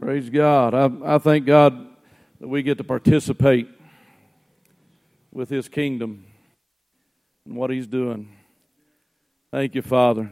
Praise God. I, I thank God that we get to participate with His kingdom and what He's doing. Thank you, Father.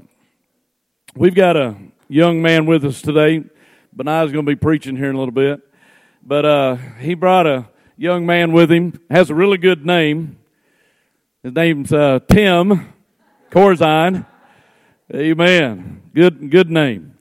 We've got a young man with us today. Beniah's going to be preaching here in a little bit. But uh, he brought a young man with him, has a really good name. His name's uh, Tim Corzine. Amen. Good, good name.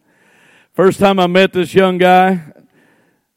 First time I met this young guy,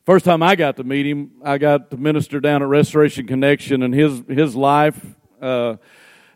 first time I got to meet him, I got to minister down at Restoration Connection, and his his life uh,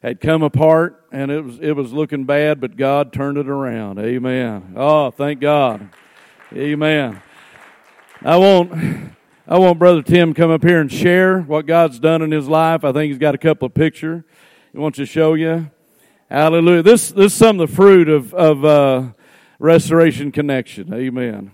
had come apart, and it was it was looking bad, but God turned it around. Amen. Oh, thank God. Amen. I want I want Brother Tim come up here and share what God's done in his life. I think he's got a couple of pictures he wants to show you. Hallelujah. This this is some of the fruit of of. Uh, Restoration Connection. Amen.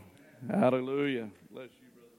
Hallelujah. Bless you, brother.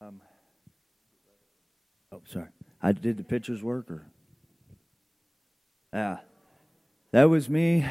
Thank you. Um, oh, sorry. I did the pictures work or? Yeah. That was me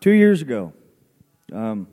two years ago. Um,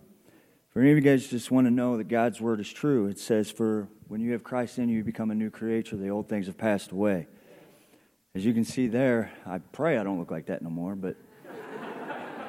for any of you guys just want to know that God's word is true, it says, For when you have Christ in you, you become a new creature. The old things have passed away. As you can see there, I pray I don't look like that no more, but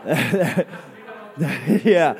yeah.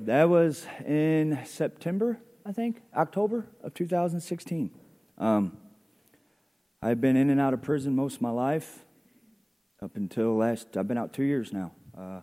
That was in September, I think, October of 2016. Um, I've been in and out of prison most of my life up until last, I've been out two years now. Uh,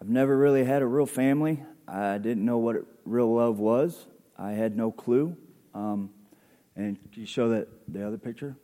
I've never really had a real family. I didn't know what real love was. I had no clue. Um, and can you show that the other picture?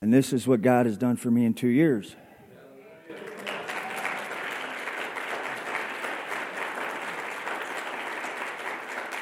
And this is what God has done for me in two years.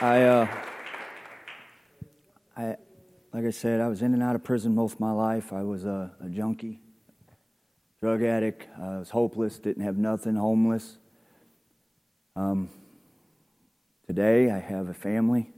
I, uh, I, like I said, I was in and out of prison most of my life. I was a, a junkie, drug addict. I was hopeless, didn't have nothing, homeless. Um, today, I have a family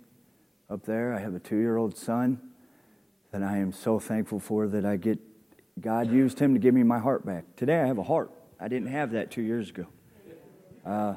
up there. I have a two year old son that I am so thankful for that I get, God used him to give me my heart back. Today I have a heart. I didn't have that two years ago. Uh,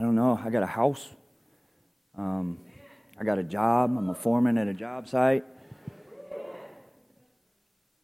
I don't know. I got a house. Um, I got a job. I'm a foreman at a job site.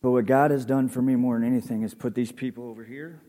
But what God has done for me more than anything is put these people over here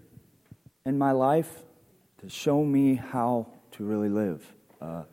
in my life to show me how to really live. Uh,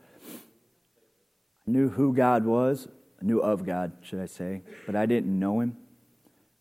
knew who God was, I knew of God, should I say, but I didn't know Him.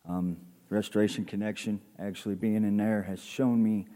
Um, Restoration Connection, actually being in there, has shown me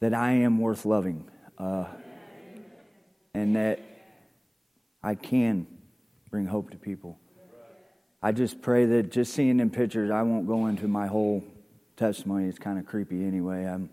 that I am worth loving uh, and that I can bring hope to people. I just pray that just seeing them pictures, I won't go into my whole testimony. It's kind of creepy anyway. I'm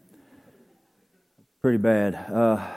pretty bad. Uh,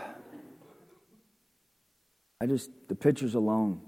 I just, the pictures alone,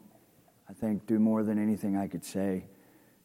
I think, do more than anything I could say.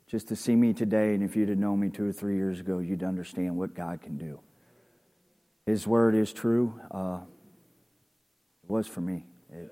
Just to see me today, and if you'd have known me two or three years ago, you'd understand what God can do. His word is true. Uh, it was for me. It,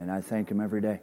and I thank Him every day.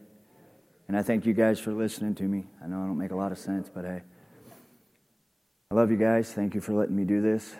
And I thank you guys for listening to me. I know I don't make a lot of sense, but hey, I love you guys. Thank you for letting me do this.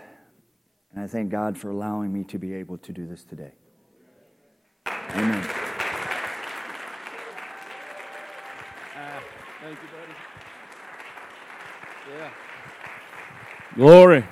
And I thank God for allowing me to be able to do this today. Amen. Thank you, buddy. Yeah. Glory.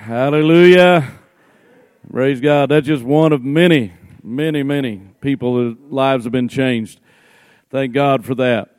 Hallelujah. Praise God. That's just one of many, many, many people whose lives have been changed. Thank God for that.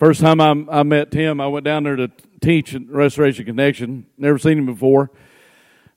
First time I, I met Tim, I went down there to teach at Restoration Connection. Never seen him before. I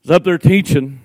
was up there teaching,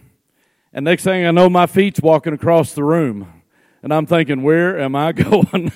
and next thing I know, my feet's walking across the room. And I'm thinking, where am I going?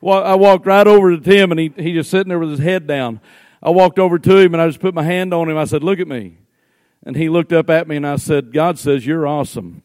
well, I walked right over to Tim and he, he just sitting there with his head down. I walked over to him and I just put my hand on him. I said, look at me. And he looked up at me and I said, God says you're awesome.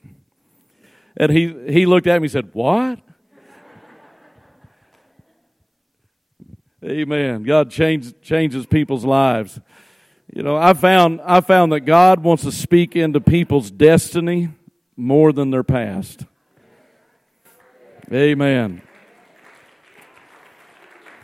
And he, he looked at me and said, what? Amen. God change, changes people's lives. You know, I found, I found that God wants to speak into people's destiny more than their past. Amen.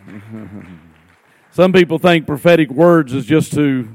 Some people think prophetic words is just to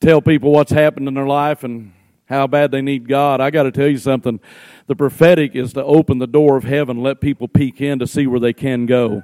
tell people what's happened in their life and how bad they need God. I got to tell you something. The prophetic is to open the door of heaven, let people peek in to see where they can go,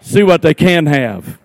see what they can have.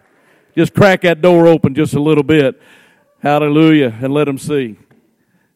Just crack that door open just a little bit. Hallelujah, and let them see.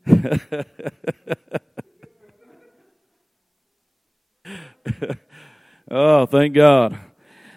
oh, thank God.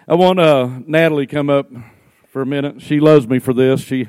I want uh, Natalie come up for a minute. She loves me for this. She,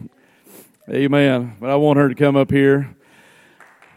Amen. But I want her to come up here.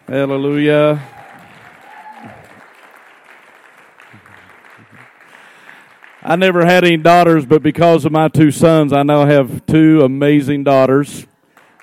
Hallelujah. I never had any daughters, but because of my two sons, I now have two amazing daughters.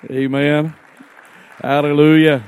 Amen. Hallelujah.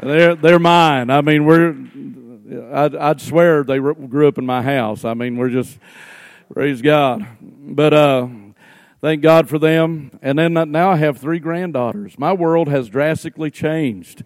They're they're mine. I mean, we're. I'd, I'd swear they grew up in my house. I mean, we're just praise God. But uh, thank God for them. And then now I have three granddaughters. My world has drastically changed.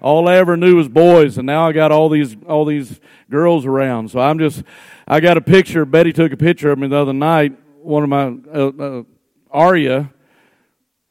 All I ever knew was boys, and now I got all these all these girls around. So I'm just. I got a picture. Betty took a picture of me the other night. One of my uh, uh, Aria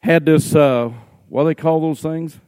had this. Uh, what do they call those things?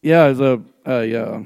Yeah, it's a, a uh,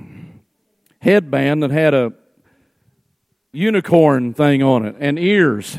headband that had a unicorn thing on it and ears.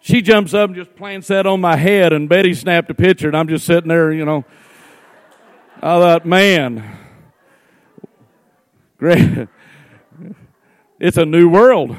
She jumps up and just plants that on my head, and Betty snapped a picture, and I'm just sitting there, you know. I thought, man, great. It's a new world.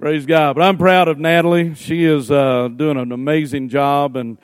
Praise God. But I'm proud of Natalie. She is uh, doing an amazing job, and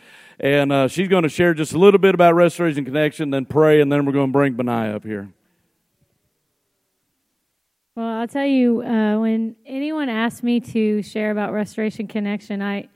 and uh, she's going to share just a little bit about Restoration Connection, then pray, and then we're going to bring Beniah up here. Well, I'll tell you, uh, when anyone asks me to share about Restoration Connection, I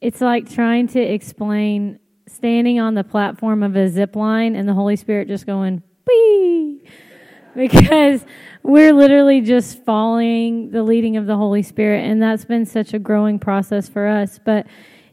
it's like trying to explain standing on the platform of a zip line and the Holy Spirit just going, Bee! because we're literally just following the leading of the Holy Spirit, and that's been such a growing process for us. But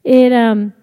it um,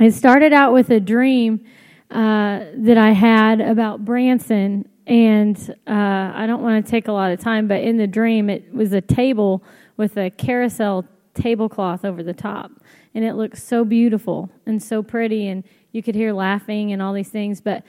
it started out with a dream uh, that I had about Branson, and uh, I don't want to take a lot of time, but in the dream, it was a table with a carousel tablecloth over the top, and it looked so beautiful and so pretty, and you could hear laughing and all these things. But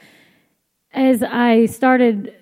as I started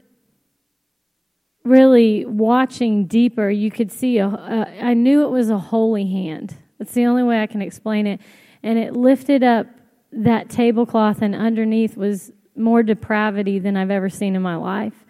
really watching deeper, you could see a, a I knew it was a holy hand. That's the only way I can explain it and it lifted up that tablecloth, and underneath was more depravity than I've ever seen in my life.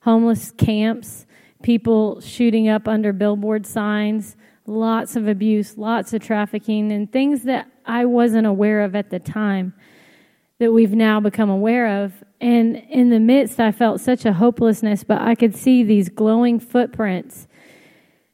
Homeless camps, people shooting up under billboard signs, lots of abuse, lots of trafficking, and things that I wasn't aware of at the time that we've now become aware of. And in the midst, I felt such a hopelessness, but I could see these glowing footprints.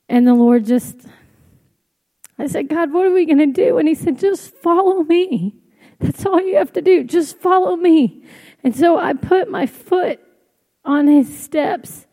And the Lord just I said, God, what are we going to do? And he said, just follow me. That's all you have to do. Just follow me. And so I put my foot on his steps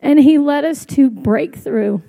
and he led us to breakthrough.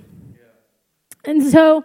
And so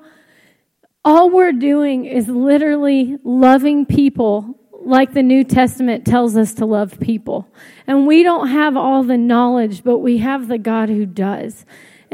all we're doing is literally loving people like the New Testament tells us to love people. And we don't have all the knowledge, but we have the God who does.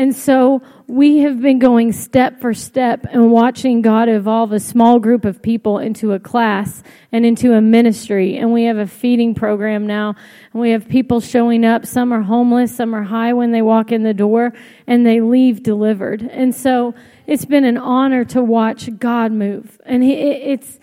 And so we have been going step for step and watching God evolve a small group of people into a class and into a ministry. And we have a feeding program now. And we have people showing up. Some are homeless, some are high when they walk in the door, and they leave delivered. And so it's been an honor to watch God move. And it's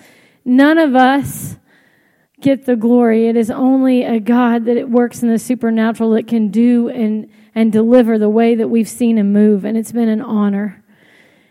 none of us get the glory. It is only a God that it works in the supernatural that can do and and deliver the way that we've seen him move and it's been an honor.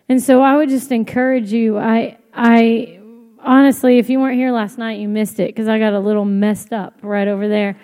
And so i would just encourage you i i honestly if you weren't here last night you missed it because i got a little messed up right over there.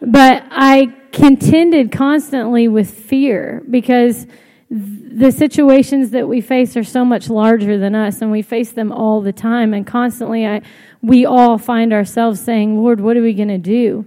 But i contended constantly with fear because the situations that we face are so much larger than us and we face them all the time. And constantly i we all find ourselves saying lord what are we going to do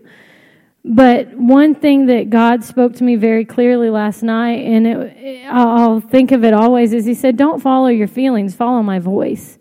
but one thing that God spoke to me very clearly last night, and it, I'll think of it always, is He said, Don't follow your feelings, follow my voice.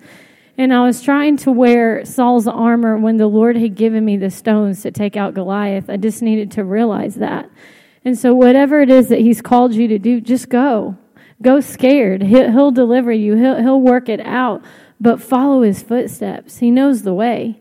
And I was trying to wear Saul's armor when the Lord had given me the stones to take out Goliath. I just needed to realize that. And so, whatever it is that He's called you to do, just go. Go scared. He'll, he'll deliver you, he'll, he'll work it out, but follow His footsteps. He knows the way.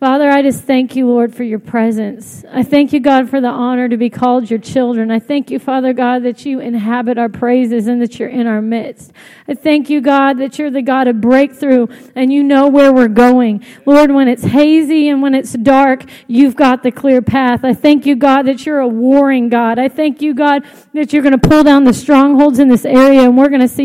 Father, I just thank you, Lord, for your presence. I thank you, God, for the honor to be called your children. I thank you, Father God, that you inhabit our praises and that you're in our midst. I thank you, God, that you're the God of breakthrough and you know where we're going. Lord, when it's hazy and when it's dark, you've got the clear path. I thank you, God, that you're a warring God. I thank you, God, that you're going to pull down the strongholds in this area and we're going to see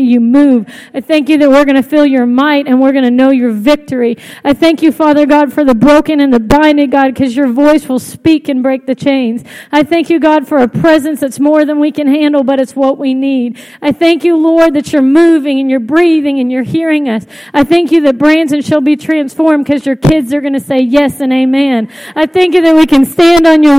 you move. I thank you that we're going to feel your might and we're going to know your victory. I thank you, Father God, for the broken broken and the binding, God, because your voice will speak and break the chains. I thank you, God, for a presence that's more than we can handle, but it's what we need. I thank you, Lord, that you're moving and you're breathing and you're hearing us. I thank you that Branson shall be transformed because your kids are going to say yes and amen. I thank you that we can stand on your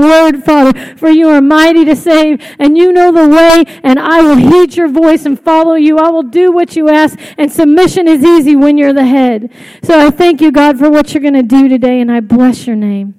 word, Father, for you are mighty to save and you know the way and I will heed your voice and follow you. I will do what you ask and submission is easy when you're the head. So I thank you, God, for what you're going to do today and I I bless your name.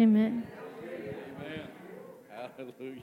Amen. Amen. Hallelujah.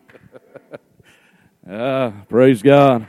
ah, praise God.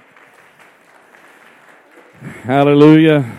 Hallelujah.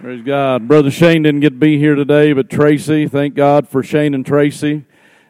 Praise God. Brother Shane didn't get to be here today, but Tracy, thank God for Shane and Tracy.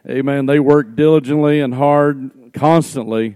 Amen. They work diligently and hard, constantly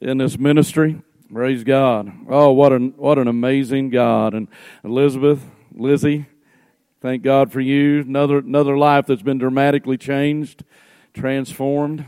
in this ministry. Praise God. Oh, what an what an amazing God. And Elizabeth, Lizzie, Thank God for you. Another another life that's been dramatically changed, transformed.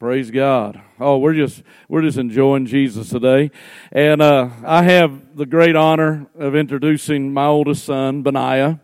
Praise God. Oh, we're just we're just enjoying Jesus today, and uh, I have the great honor of introducing my oldest son, Beniah.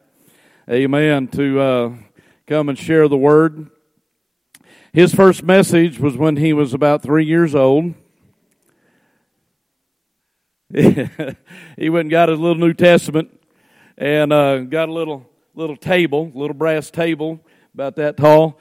Amen. To uh, come and share the word. His first message was when he was about three years old. he went and got his little New Testament and uh, got a little little table, little brass table, about that tall.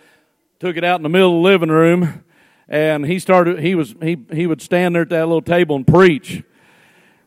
Took it out in the middle of the living room, and he started. He was he he would stand there at that little table and preach.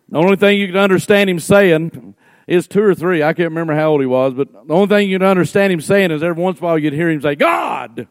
The only thing you could understand him saying is two or three. I can't remember how old he was, but the only thing you could understand him saying is every once in a while you'd hear him say, "God."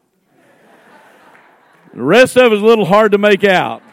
The rest of it is a little hard to make out.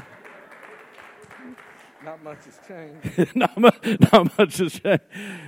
Not much has changed. not, much, not much has changed.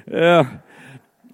Yeah.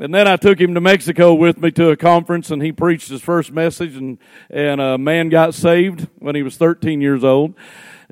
And then I took him to Mexico with me to a conference, and he preached his first message, and, and a man got saved when he was 13 years old.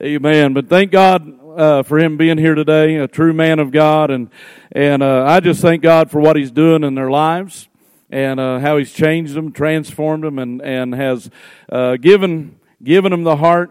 Amen. But thank God uh, for him being here today, a true man of God, and and uh, I just thank God for what He's doing in their lives and uh, how He's changed them, transformed them, and and has uh, given given them the heart.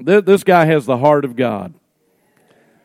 This guy has the heart of God.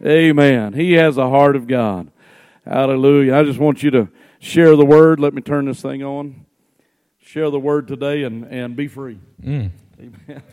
Amen. He has the heart of God. Hallelujah. I just want you to share the word. Let me turn this thing on. Share the word today and, and be free. Mm. Amen.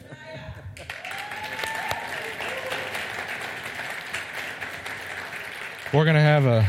We're gonna have a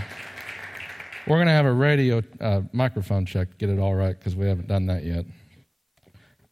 we're gonna have a radio uh, microphone check. Get it all right because we haven't done that yet.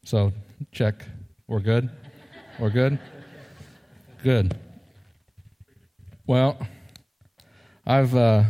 So check. We're good. We're good. Good. Well, I've uh,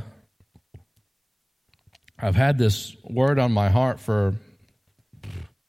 I've had this word on my heart for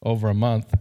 over a month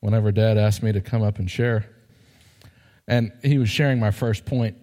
whenever Dad asked me to come up and share. And he was sharing my first point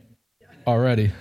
already.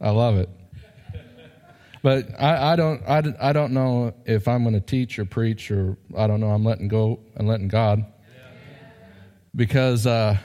I love it. But I, I, don't, I, I don't know if I'm going to teach or preach or I don't know. I'm letting go and letting God. Because uh,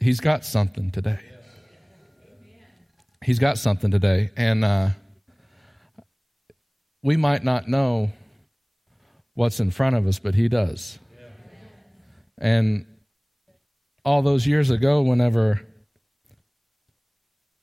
He's got something today he's got something today. And uh, we might not know what's in front of us, but he does. And all those years ago, whenever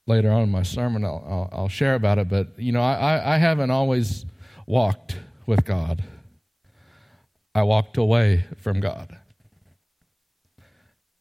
later on in my sermon I'll, I'll, I'll share about it, but you know, I, I haven't always walked with God. I walked away from God.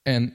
And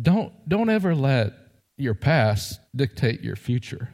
don't don't ever let your past dictate your future.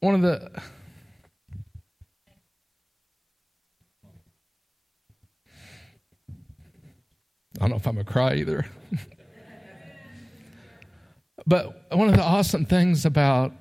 One of the I don't know if I'm a cry either. but one of the awesome things about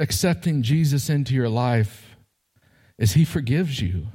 accepting Jesus into your life is he forgives you.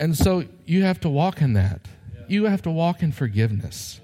And so you have to walk in that. You have to walk in forgiveness.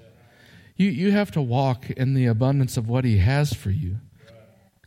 You, you have to walk in the abundance of what He has for you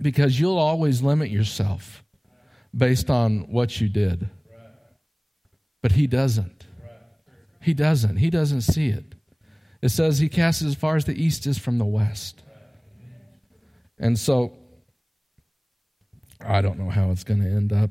because you'll always limit yourself based on what you did. But He doesn't. He doesn't. He doesn't see it. It says He casts as far as the east is from the west. And so, I don't know how it's going to end up.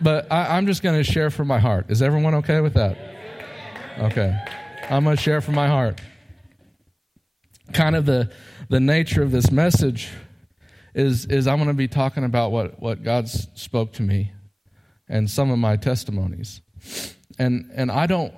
But I, am just going to share from my heart. Is everyone okay with that? Okay. I'm going to share from my heart. Kind of the, the nature of this message is, is I'm going to be talking about what, what God spoke to me and some of my testimonies. And, and I don't,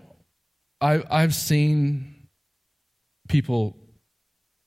I, I've seen people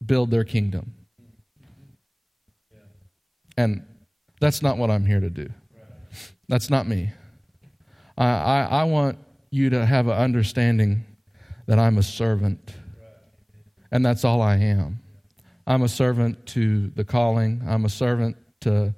build their kingdom. And that's not what I'm here to do. That's not me. I, I, I want you to have an understanding that I'm a servant. And that's all I am. I'm a servant to the calling, I'm a servant to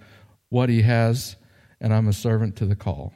what He has, and I'm a servant to the call.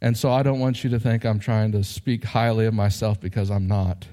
And so I don't want you to think I'm trying to speak highly of myself because I'm not.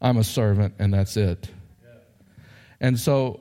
I'm a servant, and that's it. And so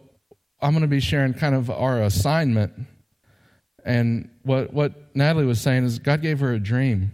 I'm going to be sharing kind of our assignment and what, what Natalie was saying is God gave her a dream.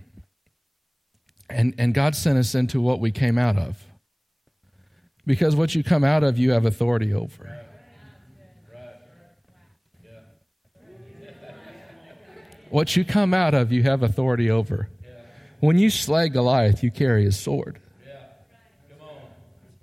And, and God sent us into what we came out of. Because what you come out of, you have authority over. What you come out of, you have authority over. When you slay Goliath, you carry his sword.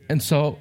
And so,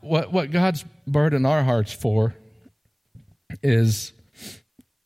what, what God's burdened our hearts for is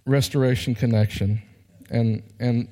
restoration connection and and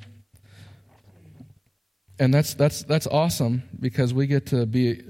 and that's that's that's awesome because we get to be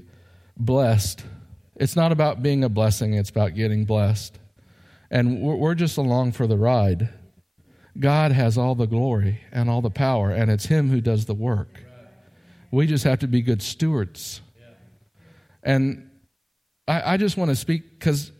blessed. It's not about being a blessing it's about getting blessed. And we're, we're just along for the ride. God has all the glory and all the power and it's him who does the work. We just have to be good stewards. And i, I just want to speak because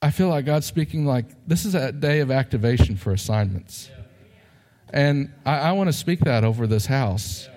I feel like God's speaking like this is a day of activation for assignments. And I, I want to speak that over this house.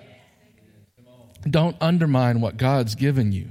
Don't undermine what God's given you.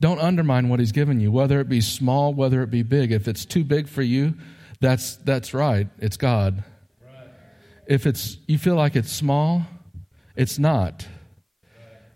Don't undermine what He's given you, whether it be small, whether it be big. If it's too big for you, that's, that's right. It's God. If it's, you feel like it's small, it's not.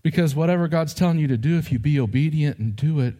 Because whatever God's telling you to do, if you be obedient and do it,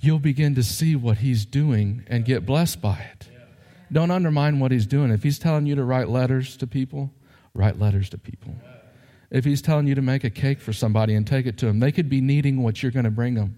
you'll begin to see what he's doing and get blessed by it. Don't undermine what he's doing. If he's telling you to write letters to people, write letters to people. If he's telling you to make a cake for somebody and take it to them, they could be needing what you're going to bring them.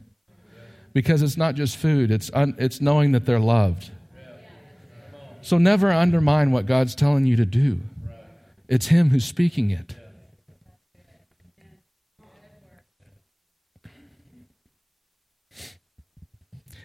Because it's not just food, it's, un, it's knowing that they're loved. So never undermine what God's telling you to do. It's Him who's speaking it.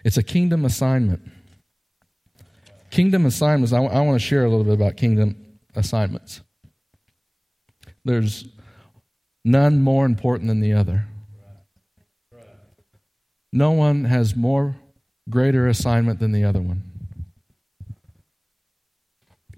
It's a kingdom assignment. Kingdom assignments, I, w- I want to share a little bit about kingdom assignments. There's none more important than the other. No one has more greater assignment than the other one.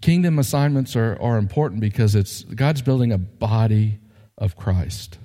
Kingdom assignments are, are important because it's God's building a body of Christ.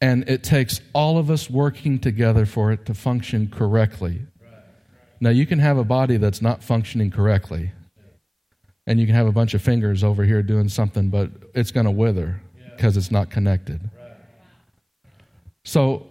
And it takes all of us working together for it to function correctly. Now, you can have a body that's not functioning correctly, and you can have a bunch of fingers over here doing something, but it's going to wither because it's not connected. So,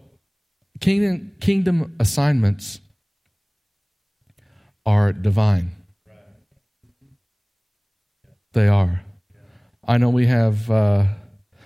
kingdom, kingdom assignments are divine. They are. I know we have. Uh,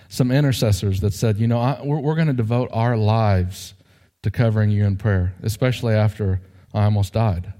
some intercessors that said, you know, I, we're, we're going to devote our lives to covering you in prayer, especially after I almost died.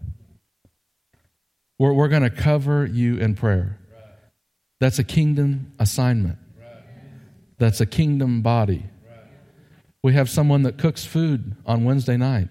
We're, we're going to cover you in prayer. That's a kingdom assignment. That's a kingdom body. We have someone that cooks food on Wednesday night.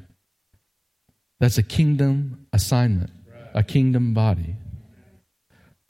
That's a kingdom assignment, a kingdom body.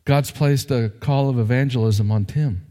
God's placed a call of evangelism on Tim.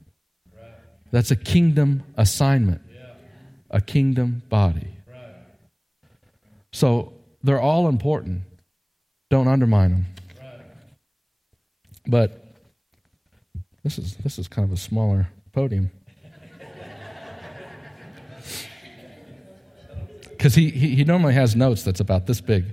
That's a kingdom assignment, a kingdom body. So they're all important. Don't undermine them. But this is this is kind of a smaller podium. Because he, he, he normally has notes that's about this big.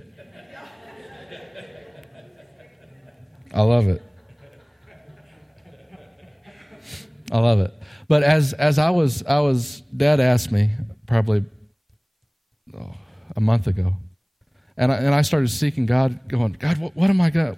I love it. I love it. But as as I was I was Dad asked me probably oh, a month ago, and I, and I started seeking God, going, God, what, what am I going?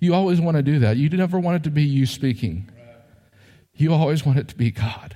You always want to do that. You never want it to be you speaking. You always want it to be God,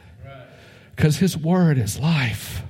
because His Word is life.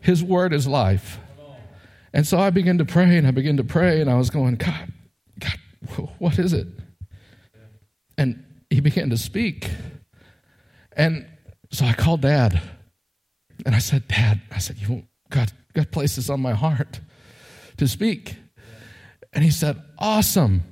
His Word is life. And so I began to pray, and I began to pray, and I was going, God, God, what is it? And he began to speak. And so I called dad and I said, Dad, I said, you, God, God placed this on my heart to speak. And he said, Awesome.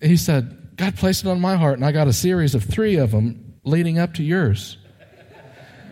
He said, God placed it on my heart, and I got a series of three of them leading up to yours.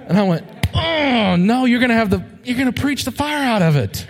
And I went, Oh, no, you're to have the, you're to preach the fire out of it.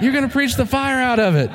You're to preach the fire out of it.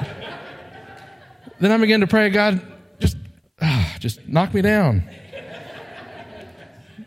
Then I began to pray, God, just ah, just knock me down.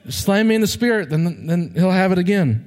Just slam me in the spirit, then, then he'll have it again.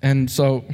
And so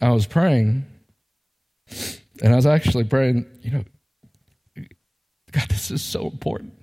I was praying, and I was actually praying, you know, God, this is so important.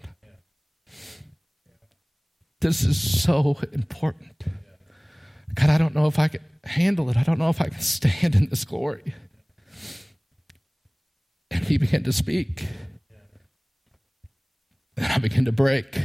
This is so important. God, I don't know if I can handle it. I don't know if I can stand in this glory. And he began to speak. And I began to break.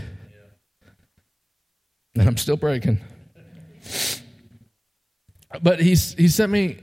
And I'm still breaking. But he's, he sent me,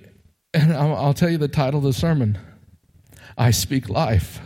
and I'll tell you the title of the sermon I Speak Life.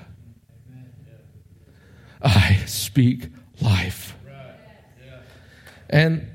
I speak life. And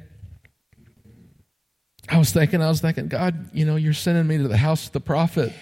I was thinking, I was thinking, God, you know, you're sending me to the house of the prophet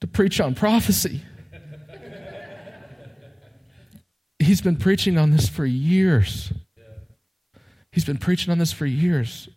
to preach on prophecy. He's been preaching on this for years. He's been preaching on this for years.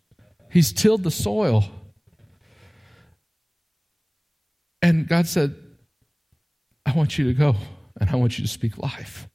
He's tilled the soil. And God said, I want you to go and I want you to speak life.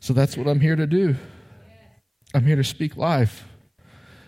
So that's what I'm here to do. I'm here to speak life.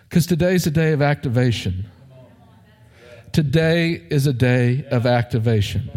Because today's a day of activation. Today is a day of activation.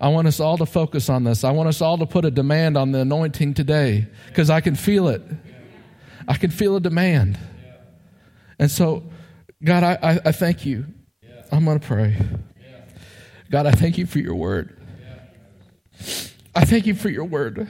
I want us all to focus on this. I want us all to put a demand on the anointing today because I can feel it. I can feel a demand. And so, God, I, I, I thank you. I'm going to pray. God, I thank you for your word. I thank you for your word.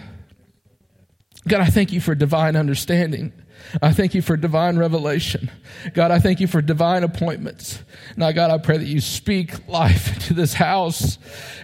God, I thank you for divine understanding. I thank you for divine revelation. God, I thank you for divine appointments. Now, God, I pray that you speak life into this house.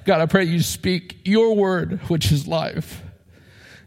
God, I pray you speak your word, which is life.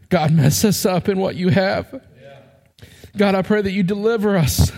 God, mess us up in what you have. God, I pray that you deliver us.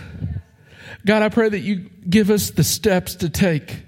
God, I pray that you give us the steps to take.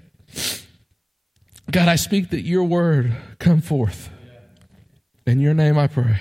God, I speak that your word come forth. In your name I pray.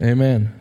Amen.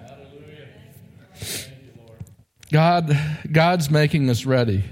God, God's making us ready.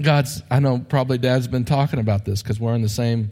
God's. I know probably Dad's been talking about this because we're in the same,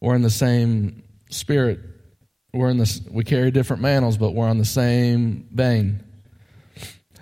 we're in the same spirit. We're in this. We carry different mantles, but we're on the same vein.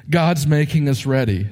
God's making us ready.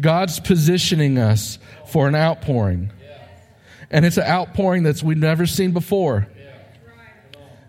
God's positioning us for an outpouring, and it's an outpouring that's we've never seen before.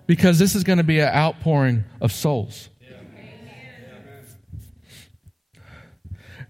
Because this is going to be an outpouring of souls.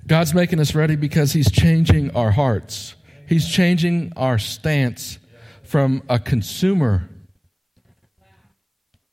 God's making us ready because He's changing our hearts. He's changing our stance from a consumer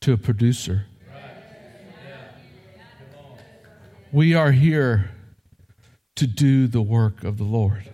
to a producer. We are here to do the work of the Lord.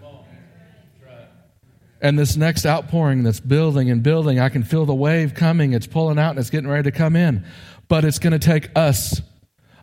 And this next outpouring that's building and building, I can feel the wave coming. It's pulling out and it's getting ready to come in. But it's going to take us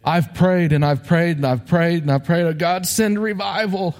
I've prayed and I've prayed and I've prayed and I've prayed. Oh, God, send revival.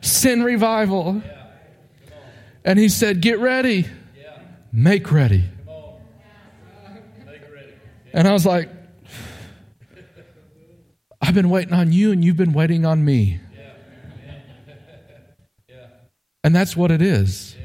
Send revival. And he said, Get ready. Make ready. And I was like, I've been waiting on you and you've been waiting on me. And that's what it is.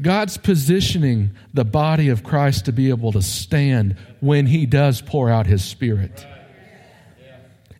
God's positioning the body of Christ to be able to stand when He does pour out His Spirit.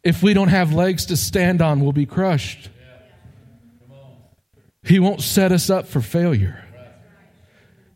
If we don't have legs to stand on, we'll be crushed. He won't set us up for failure.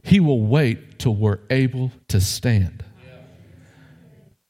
He will wait till we're able to stand.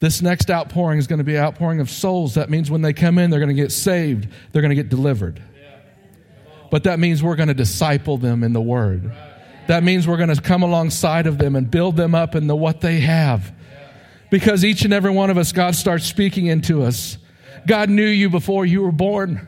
This next outpouring is going to be outpouring of souls. That means when they come in, they're going to get saved, they're going to get delivered. But that means we're going to disciple them in the Word. That means we're going to come alongside of them and build them up in the what they have. Because each and every one of us, God starts speaking into us. God knew you before you were born.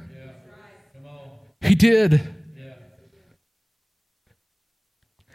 He did.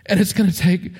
And it's going to take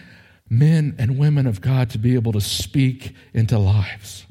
men and women of God to be able to speak into lives.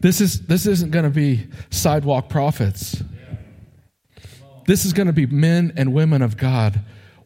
This, is, this isn't going to be sidewalk prophets. This is going to be men and women of God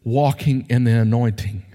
walking in the anointing,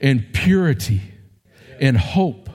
in purity, in hope,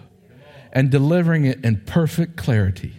and delivering it in perfect clarity.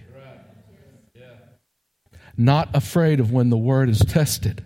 Not afraid of when the word is tested.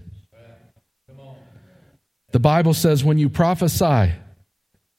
The Bible says when you prophesy,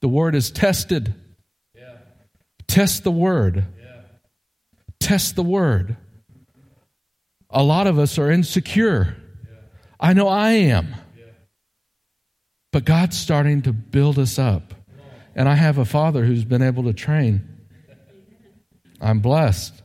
the word is tested. Test the word. Test the word. A lot of us are insecure. I know I am. But God's starting to build us up. And I have a father who's been able to train. I'm blessed.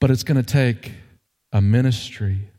But it's going to take a ministry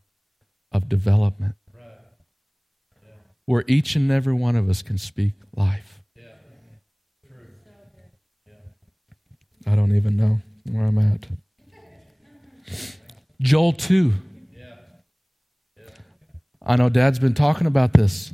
of development where each and every one of us can speak life. I don't even know where I'm at. Joel 2. I know Dad's been talking about this.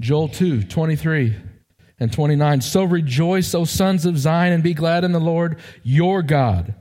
Joel 2, 23 and 29. So rejoice, O sons of Zion, and be glad in the Lord your God.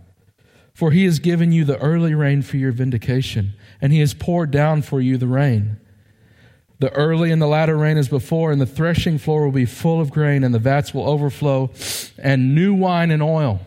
For he has given you the early rain for your vindication, and he has poured down for you the rain. The early and the latter rain is before, and the threshing floor will be full of grain, and the vats will overflow, and new wine and oil.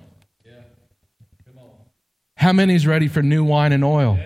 How many is ready for new wine and oil?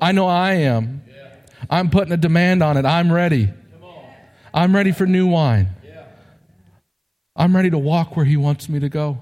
I know I am. I'm putting a demand on it. I'm ready. I'm ready for new wine. I'm ready to walk where He wants me to go.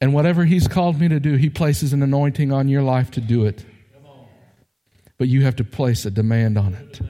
And whatever He's called me to do, He places an anointing on your life to do it. But you have to place a demand on it.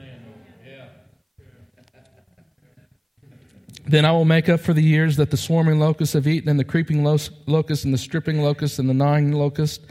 Then I will make up for the years that the swarming locusts have eaten, and the creeping locust, and the stripping locust, and the gnawing locust,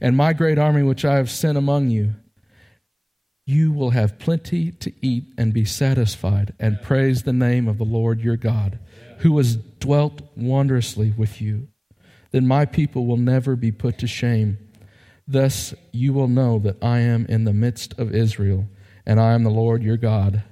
and my great army which I have sent among you. You will have plenty to eat and be satisfied, and praise the name of the Lord your God, who has dwelt wondrously with you. Then my people will never be put to shame. Thus you will know that I am in the midst of Israel, and I am the Lord your God,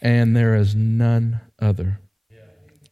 and there is none other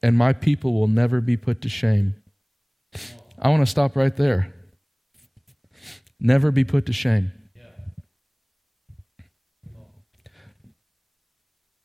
and my people will never be put to shame. I want to stop right there. Never be put to shame.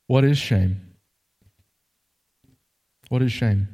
What is shame? What is shame?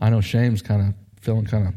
I know shame's kind of feeling kind of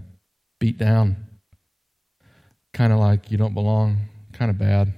beat down, kind of like you don't belong, kind of bad.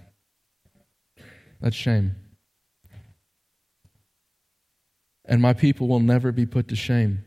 That's shame. and my people will never be put to shame.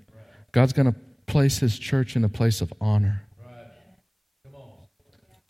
God's going to place his church in a place of honor.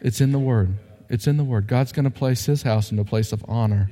It's in the Word. It's in the Word. God's going to place his house in a place of honor.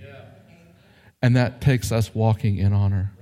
And that takes us walking in honor.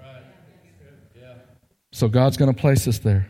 So God's going to place us there.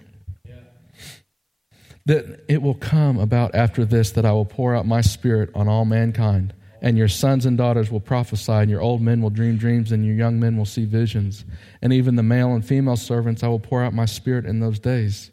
That it will come about after this that I will pour out my spirit on all mankind and your sons and daughters will prophesy, and your old men will dream dreams, and your young men will see visions. And even the male and female servants, I will pour out my spirit in those days.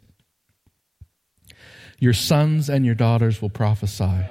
Your sons and your daughters will prophesy.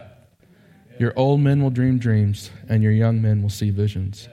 Your old men will dream dreams, and your young men will see visions.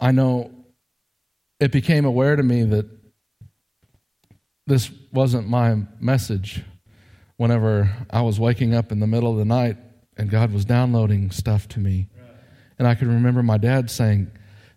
I know it became aware to me that this wasn't my message whenever I was waking up in the middle of the night and God was downloading stuff to me. And I could remember my dad saying,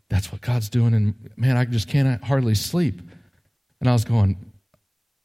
that's what God's doing. And man, I just can't hardly sleep. And I was going,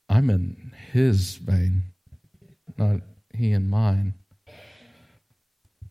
I'm in his vein, not he in mine.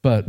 But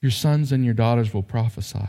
your sons and your daughters will prophesy.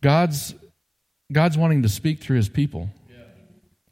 God's, God's wanting to speak through his people.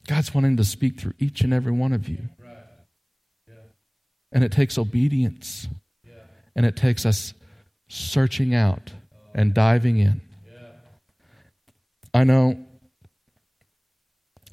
God's wanting to speak through each and every one of you. And it takes obedience. And it takes us searching out and diving in. I know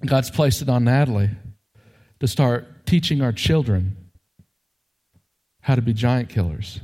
God's placed it on Natalie to start teaching our children how to be giant killers.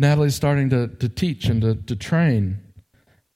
Natalie's starting to, to teach and to, to train.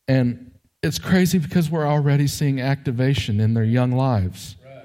And it's crazy because we're already seeing activation in their young lives. Right.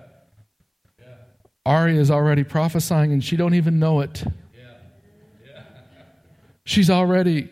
Yeah. Ari is already prophesying and she don't even know it. Yeah. Yeah. She's already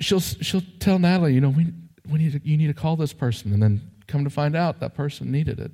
she'll she'll tell Natalie, you know, we, we need to, you need to call this person and then come to find out that person needed it.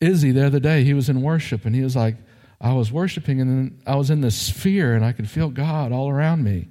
Izzy the other day, he was in worship and he was like, I was worshiping and then I was in this sphere and I could feel God all around me.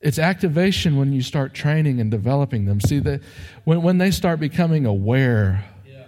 It's activation when you start training and developing them. See, that when, when they start becoming aware, yeah.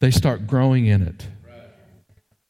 they start growing in it. Right.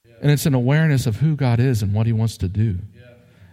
Yeah. And it's an awareness of who God is and what He wants to do. Yeah.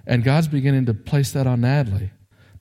And God's beginning to place that on Natalie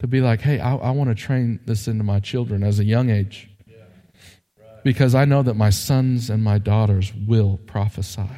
to be like, hey, I, I want to train this into my children as a young age. Right. Because I know that my sons and my daughters will prophesy.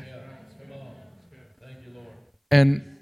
And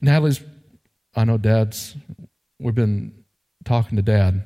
Natalie's, I know dad's, we've been talking to dad.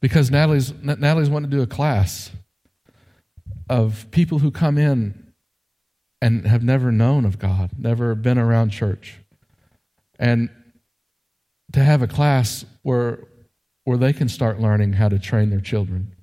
Because Natalie's, Natalie's wanting to do a class of people who come in and have never known of God, never been around church. And to have a class where, where they can start learning how to train their children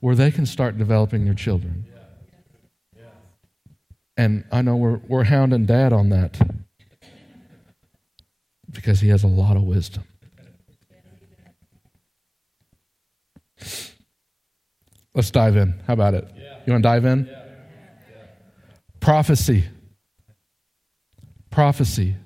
where they can start developing their children. And I know we're, we're hounding dad on that because he has a lot of wisdom. Let's dive in. How about it? You want to dive in? Prophecy. Prophecy.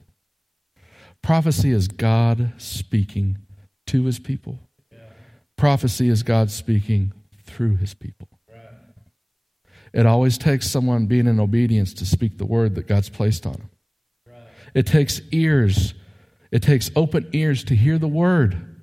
Prophecy is God speaking to his people. Prophecy is God speaking through his people. It always takes someone being in obedience to speak the word that God's placed on them. It takes ears, it takes open ears to hear the word,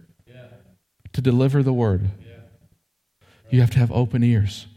to deliver the word. You have to have open ears.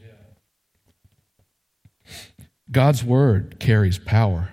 God's word carries power.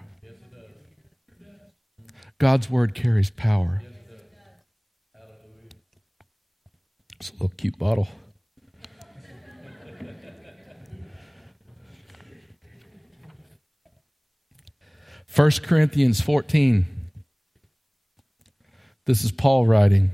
God's word carries power. It's a little cute bottle. 1 Corinthians 14. This is Paul writing.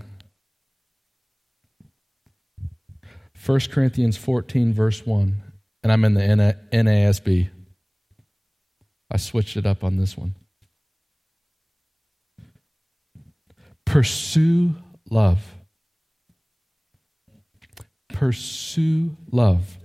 1 Corinthians 14, verse 1. And I'm in the NASB. I switched it up on this one. Pursue love. Pursue love.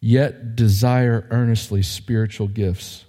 Yet desire earnestly spiritual gifts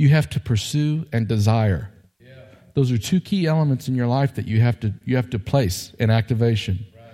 you have to pursue and desire. Yeah. Those are two key elements in your life that you have to, you have to place in activation. Right.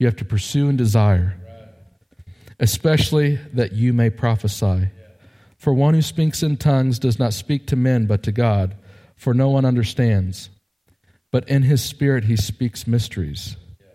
You have to pursue and desire, right. especially that you may prophesy. Yeah. For one who speaks in tongues does not speak to men but to God, for no one understands. But in his spirit he speaks mysteries. Yeah.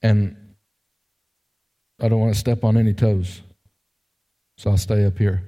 And I don't want to step on any toes. So I'll stay up here.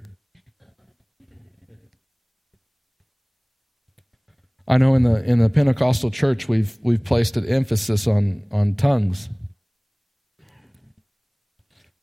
I know in the in the Pentecostal church we've we've placed an emphasis on on tongues.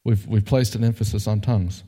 We've we've placed an emphasis on tongues.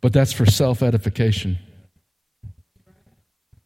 But that's for self edification.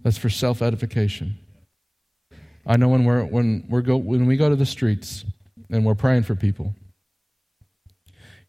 That's for self edification. I know when we're when we're go when we go to the streets and we're praying for people,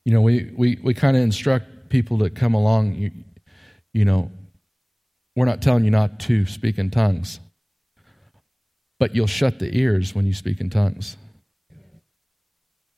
you know, we, we, we kind of instruct people that come along, you, you know, we're not telling you not to speak in tongues. but you'll shut the ears when you speak in tongues.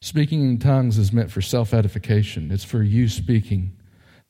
Speaking in tongues is meant for self edification, it's for you speaking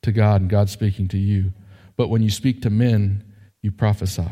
to God and God speaking to you. But when you speak to men, you prophesy.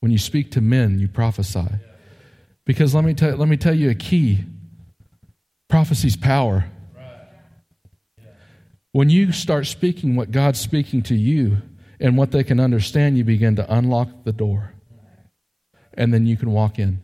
When you speak to men, you prophesy. Because let me, tell, let me tell you a key prophecy's power. When you start speaking what God's speaking to you and what they can understand, you begin to unlock the door. And then you can walk in.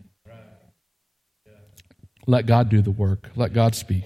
Let God do the work, let God speak.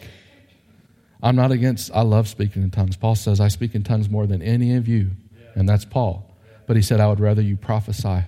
I'm not against, I love speaking in tongues. Paul says, I speak in tongues more than any of you. And that's Paul. But he said, I would rather you prophesy,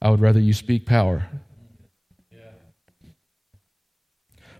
I would rather you speak power.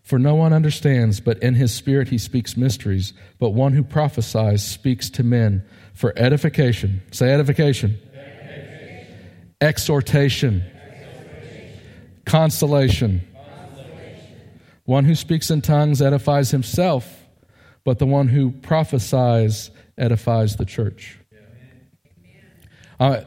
For no one understands, but in his spirit he speaks mysteries. But one who prophesies speaks to men for edification. Say edification. edification. Exhortation. Exhortation. Consolation. Consolation. One who speaks in tongues edifies himself, but the one who prophesies edifies the church. Uh,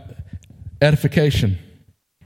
edification.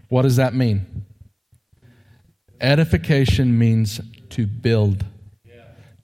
What does that mean? Edification means to build,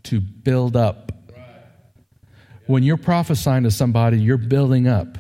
to build up. When you're prophesying to somebody, you're building up.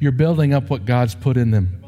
You're building up what God's put in them.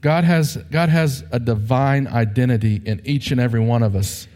God has, God has a divine identity in each and every one of us.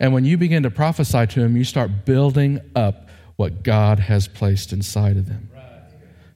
And when you begin to prophesy to Him, you start building up what God has placed inside of them.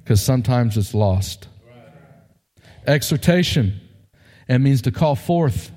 Because sometimes it's lost. Exhortation, it means to call forth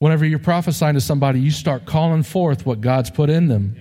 Whenever you're prophesying to somebody, you start calling forth what God's put in them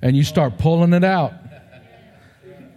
and you start pulling it out.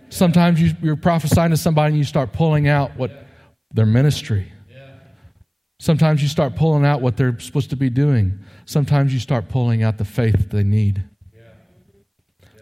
Sometimes you, are prophesying to somebody and you start pulling out what their ministry. Sometimes you start pulling out what they're supposed to be doing. Sometimes you start pulling out the faith they need.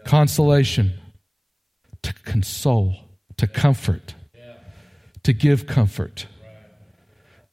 Consolation, to console, to comfort, to give comfort.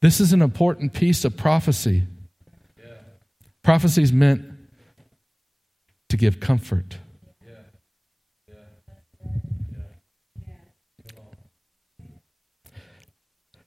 This is an important piece of prophecy. Prophecy is meant to give comfort.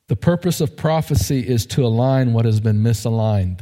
The purpose of prophecy is to align what has been misaligned.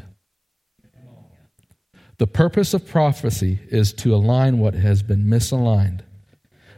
The purpose of prophecy is to align what has been misaligned,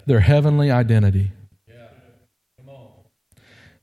their heavenly identity.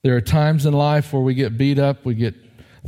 There are times in life where we get beat up, we get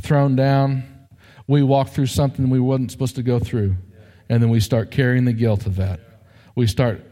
thrown down, we walk through something we wasn't supposed to go through. And then we start carrying the guilt of that. We start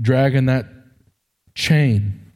dragging that chain.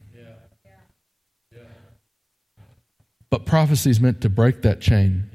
But prophecy is meant to break that chain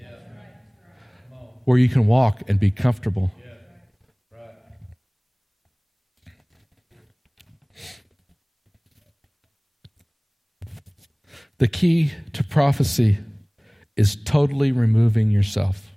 where you can walk and be comfortable. The key to prophecy is totally removing yourself.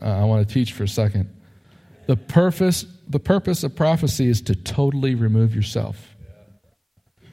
Uh, I want to teach for a second. The purpose, the purpose of prophecy is to totally remove yourself.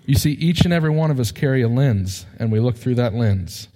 You see, each and every one of us carry a lens, and we look through that lens.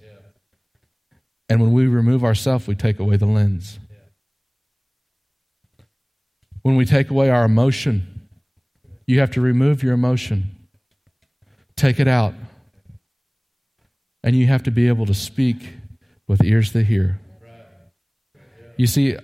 And when we remove ourselves, we take away the lens. When we take away our emotion, you have to remove your emotion, take it out, and you have to be able to speak with ears to hear. You see,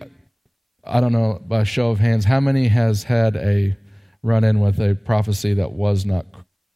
I don't know by a show of hands, how many has had a run in with a prophecy that was not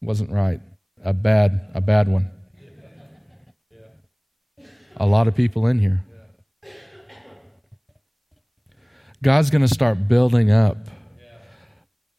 wasn't right, a bad a bad one? A lot of people in here. God's going to start building up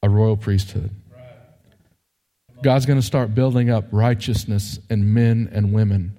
a royal priesthood. God's going to start building up righteousness in men and women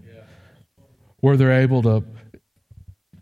where they're able to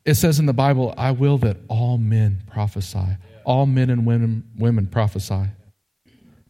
it says in the Bible, I will that all men prophesy. All men and women, women prophesy.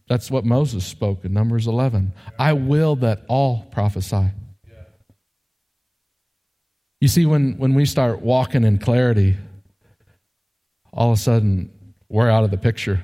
That's what Moses spoke in Numbers 11. I will that all prophesy. You see, when, when we start walking in clarity, all of a sudden we're out of the picture.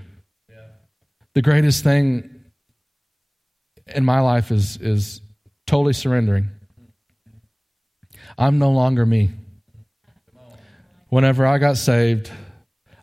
The greatest thing in my life is, is totally surrendering. I'm no longer me whenever I got saved,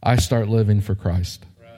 I start living for Christ. Right.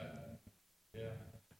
Yeah.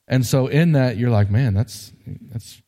And so in that, you're like, man, that's that's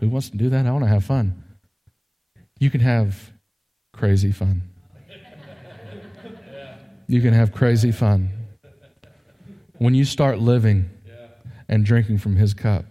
Who wants to do that? I want to have fun. You can have crazy fun. You can have crazy fun. When you start living and drinking from his cup,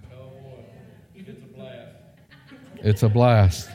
it's a blast.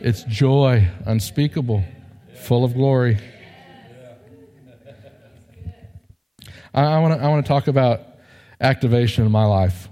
It's joy unspeakable, full of glory. I, want to I want to talk about activation in my life,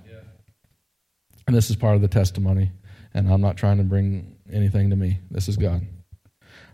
and this is part of the testimony. And I'm not trying to bring anything to me. This is God.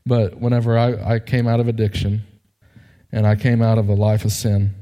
But whenever I, I came out of addiction and I came out of a life of sin,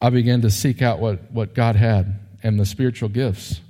I began to seek out what, what God had and the spiritual gifts.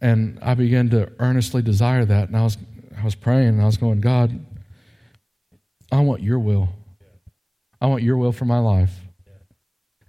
And I began to earnestly desire that. And I was, I was praying and I was going, God, I want your will. I want your will for my life.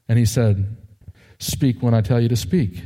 And he said, Speak when I tell you to speak.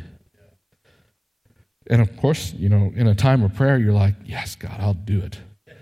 And of course, you know, in a time of prayer, you're like, Yes, God, I'll do it.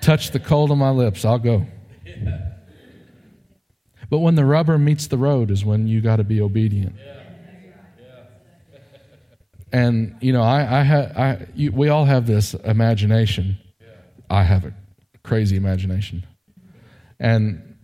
Touch the cold of my lips, I'll go. But when the rubber meets the road is when you got to be obedient. And you know, I, I, I you, we all have this imagination. I have a crazy imagination, and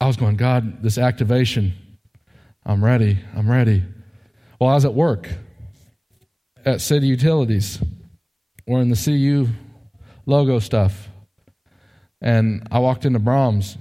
I was going, God, this activation, I'm ready, I'm ready. Well, I was at work at City Utilities, wearing the CU logo stuff. And I walked into Braum's,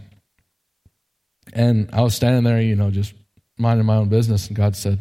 and I was standing there, you know, just minding my own business, and God said,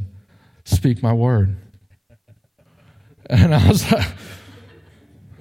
Speak my word. And I was like,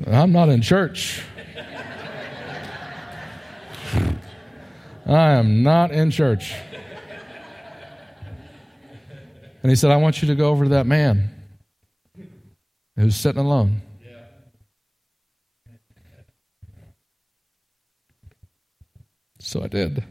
I'm not in church. I am not in church. And he said, I want you to go over to that man who's sitting alone. So I did.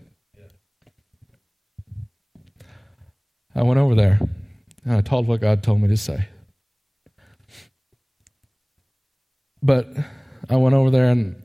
I went over there and I told what God told me to say. But I went over there and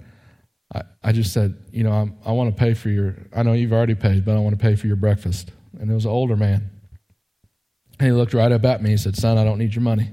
I, I just said, you know, I'm, i want to pay for your, I know you've already paid, but I want to pay for your breakfast. And it was an older man. And he looked right up at me. He said, son, I don't need your money.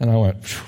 And I went,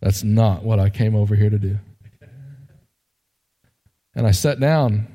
that's not what I came over here to do. And I sat down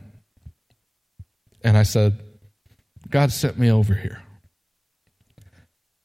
and I said, God sent me over here.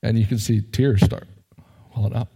And you can see tears start welling up.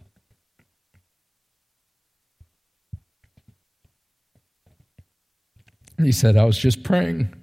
He said, I was just praying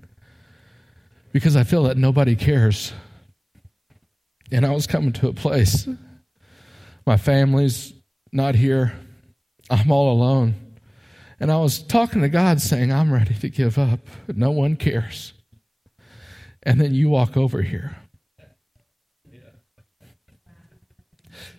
because I feel that nobody cares. And I was coming to a place. My family's not here. I'm all alone. And I was talking to God saying, I'm ready to give up. No one cares. And then you walk over here.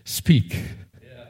Speak. Yeah.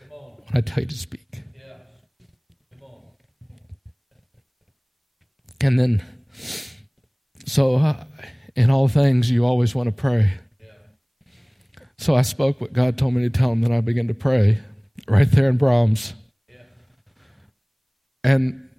Come on. When I tell you to speak. yeah And then, so uh, in all things, you always want to pray. Yeah. So I spoke what God told me to tell him, then I began to pray right there in Braum's. And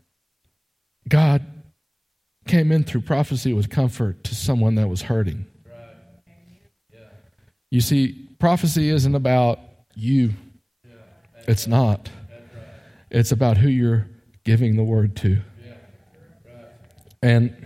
God came in through prophecy with comfort to someone that was hurting. Right. Yeah. You see, prophecy isn't about you, it's not. It's about who you're giving the word to. And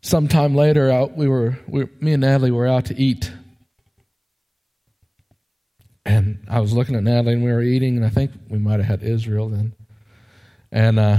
sometime later, out we were, we, me and Natalie were out to eat. And I was looking at Natalie and we were eating, and I think we might have had Israel then. And uh,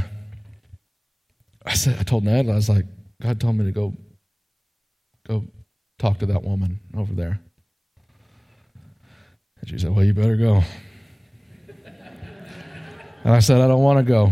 I said, I told Natalie, I was like, God told me to go, go talk to that woman over there. And she said, Well, you better go. and I said, I don't want to go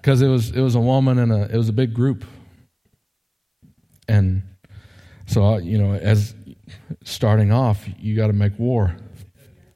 because it was it was a woman and a it was a big group, and so I, you know as starting off, you got to make war,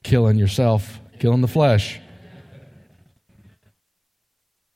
killing yourself, killing the flesh.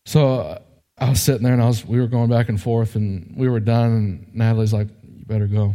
So I was sitting there and I was we were going back and forth and we were done and Natalie's like, You better go.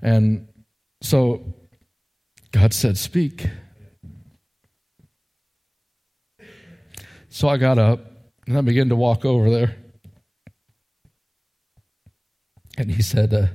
And so God said, Speak. So I got up and I began to walk over there. And he said, uh,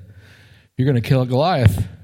You're going to kill Goliath.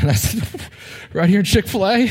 And I said, Right here in Chick fil A?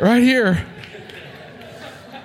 right here.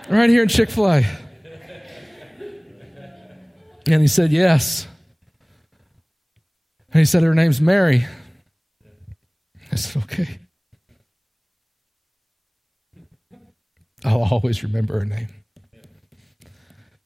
Right here in Chick fil A. And he said, Yes. And he said, Her name's Mary. I said, Okay. I'll always remember her name.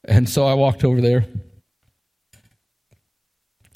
And so I walked over there.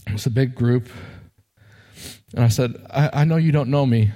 It was a big group. And I said, I, I know you don't know me.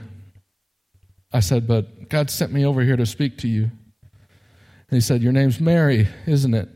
I said, but God sent me over here to speak to you. And he said, Your name's Mary, isn't it?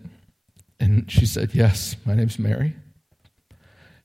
And she said, Yes, my name's Mary.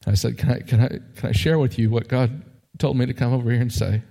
I said, Can I can I can I share with you what God told me to come over here and say?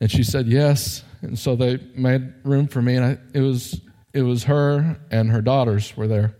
And she said, Yes. And so they made room for me, and I, it was it was her and her daughters were there.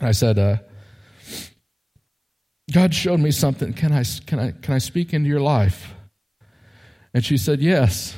I said, uh, God showed me something. Can I, can, I, can I speak into your life? And she said, Yes.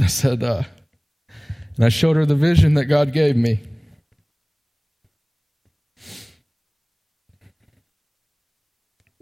I said, uh, and I showed her the vision that God gave me.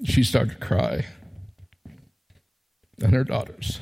She started to cry, and her daughters.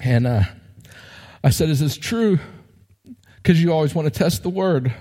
And uh, I said, Is this true? Because you always want to test the word.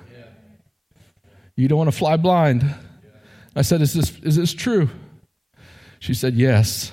You don't want to fly blind. I said, Is this, is this true? She said, Yes.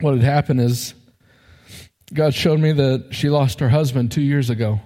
What had happened is God showed me that she lost her husband two years ago.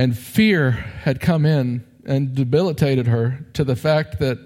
And fear had come in and debilitated her to the fact that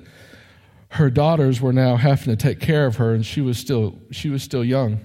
her daughters were now having to take care of her and she was still she was still young.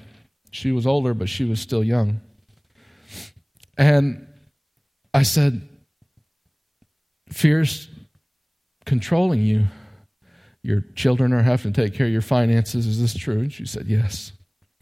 She was older but she was still young. And i said fear's controlling you. Your children are having to take care of your finances. Is this true? And she said yes.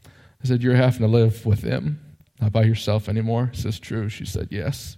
I said you're having to live with them not by yourself anymore. Is this true? She said yes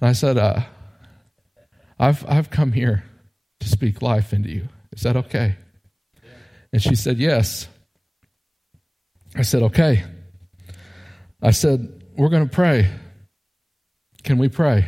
and i said uh, i've i've come here to speak life into you is that okay? And she said, Yes. I said, Okay. I said, We're going to pray. Can we pray?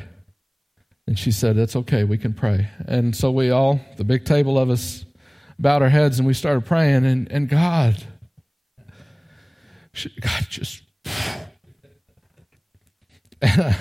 And she said, That's okay. We can pray. And so we all, the big table of us, bowed our heads and we started praying. And, and God, God just, and I,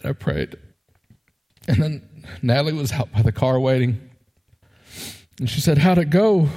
and I prayed. And then Natalie was out by the car waiting. And she said, How'd it go?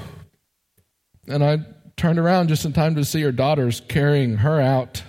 And I turned around just in time to see her daughters carrying her out.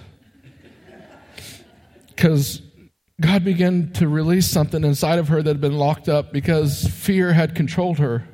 Because God began to release something inside of her that had been locked up because fear had controlled her.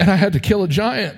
And I had to kill a giant.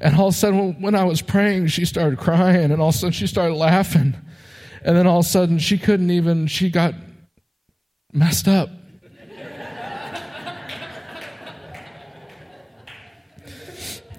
And all of a sudden, when I was praying, she started crying, and all of a sudden, she started laughing. And then all of a sudden, she couldn't even, she got messed up.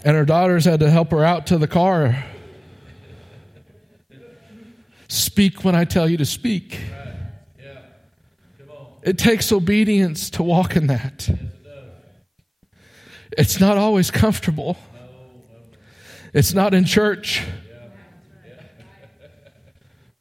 And her daughters had to help her out to the car. Speak when I tell you to speak. It takes obedience to walk in that. It's not always comfortable. It's not in church.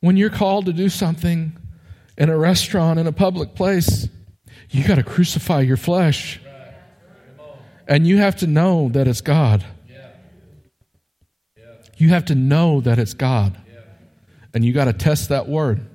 When you're called to do something in a restaurant, in a public place, you got to crucify your flesh. And you have to know that it's God. You have to know that it's God. And you got to test that word.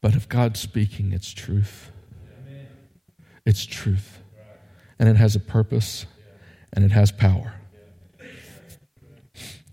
But if God's speaking, it's truth. It's truth. And it has a purpose and it has power.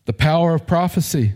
The power of prophecy.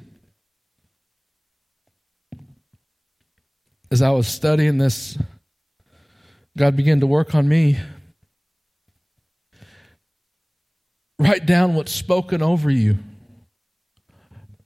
As I was studying this, God began to work on me Write down what's spoken over you.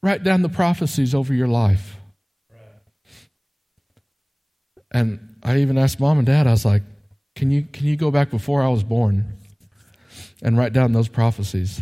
Write down the prophecies over your life. And I even asked mom and dad, I was like, can you, can you go back before I was born and write down those prophecies?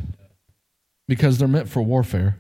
Because they're meant for warfare.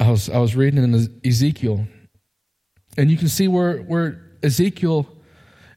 I was, I was reading in Ezekiel, and you can see where, where Ezekiel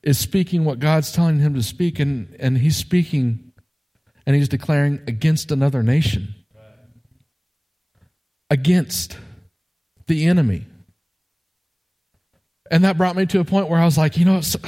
is speaking what God's telling him to speak, and, and he's speaking and he's declaring against another nation, against the enemy. And that brought me to a point where I was like, you know, so,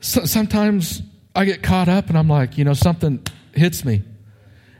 so, sometimes I get caught up and I'm like, you know, something hits me.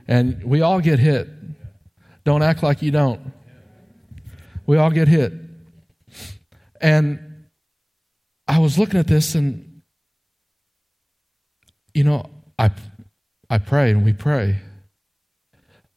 And we all get hit. Don't act like you don't. We all get hit. And I was looking at this and, you know, I, I pray and we pray.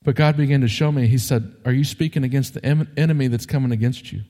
But God began to show me, He said, Are you speaking against the enemy that's coming against you?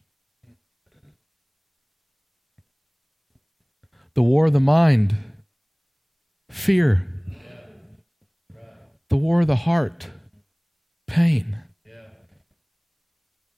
The war of the mind, fear, the war of the heart, pain.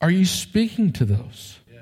Are you speaking to those? Yeah.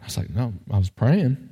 I was like, No, I was praying.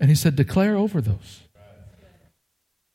And he said, Declare over those.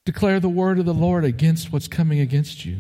Declare the word of the Lord against what's coming against you.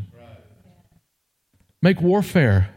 Make warfare.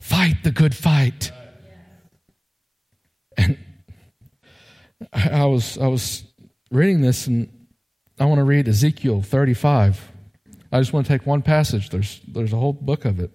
Fight the good fight. And I was I was reading this and I want to read Ezekiel 35. I just want to take one passage. There's there's a whole book of it.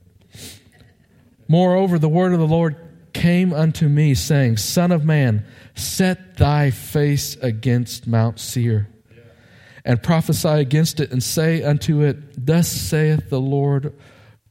Moreover, the word of the Lord came unto me, saying, Son of man, set thy face against Mount Seir, and prophesy against it, and say unto it, Thus saith the Lord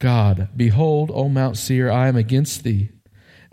God, Behold, O Mount Seir, I am against thee,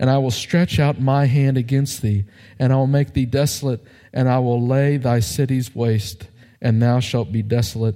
and I will stretch out my hand against thee, and I will make thee desolate, and I will lay thy cities waste, and thou shalt be desolate,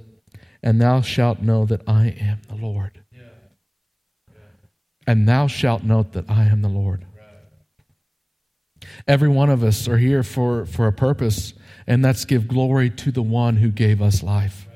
and thou shalt know that I am the Lord. yeah. And thou shalt know that I am the Lord. Every one of us are here for, for a purpose, and that's give glory to the one who gave us life.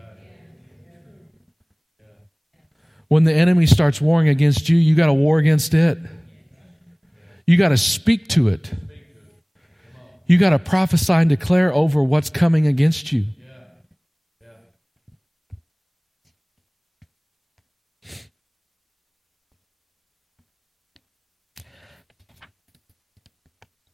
When the enemy starts warring against you, you got to war against it. You got to speak to it. You got to prophesy and declare over what's coming against you.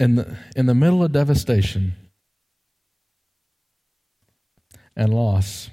In the, in the middle of devastation and loss,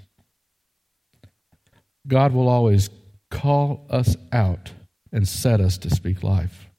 God will always call us out and set us to speak life.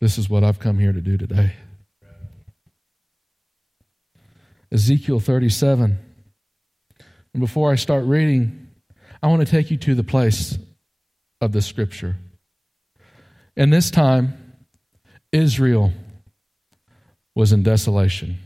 This is what I've come here to do today. Ezekiel 37. And before I start reading, I want to take you to the place of the scripture. And this time, Israel was in desolation,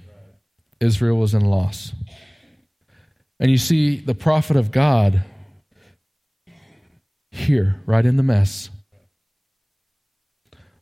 Israel was in loss. And you see the prophet of God here, right in the mess.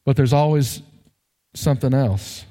But there's always something else.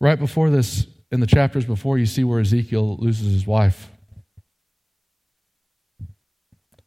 Right before this, in the chapters before, you see where Ezekiel loses his wife.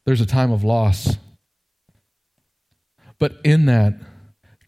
There's a time of loss. But in that,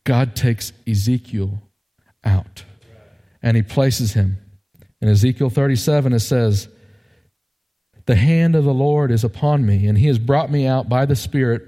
God takes Ezekiel out and he places him. In Ezekiel 37, it says, The hand of the Lord is upon me, and he has brought me out by the Spirit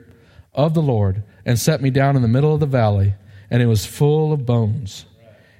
of the Lord and set me down in the middle of the valley, and it was full of bones.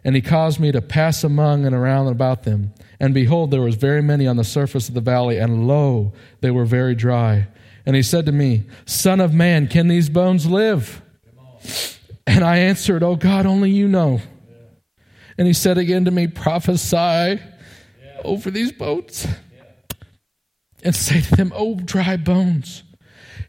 And he caused me to pass among and around about them. And behold, there was very many on the surface of the valley, and lo, they were very dry. And he said to me, Son of man, can these bones live? And I answered, Oh God, only you know. And he said again to me, Prophesy over these boats and say to them, O dry bones,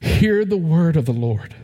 hear the word of the Lord.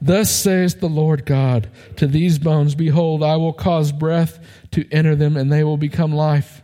Thus says the Lord God to these bones Behold, I will cause breath to enter them, and they will become life.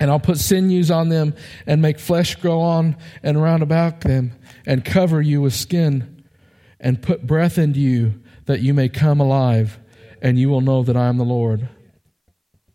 And I'll put sinews on them, and make flesh grow on and round about them, and cover you with skin, and put breath into you, that you may come alive, and you will know that I am the Lord.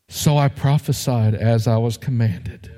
So I prophesied as I was commanded.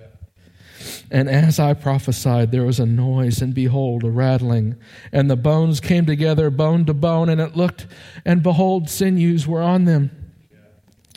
And as I prophesied, there was a noise, and behold, a rattling. And the bones came together, bone to bone, and it looked, and behold, sinews were on them.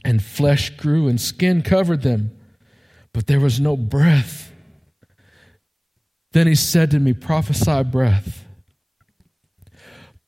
And flesh grew, and skin covered them, but there was no breath. Then he said to me, Prophesy breath.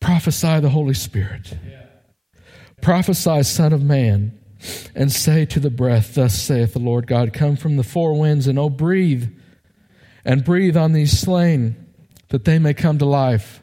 Prophesy the Holy Spirit. Prophesy, Son of Man, and say to the breath, Thus saith the Lord God, Come from the four winds, and oh, breathe, and breathe on these slain, that they may come to life.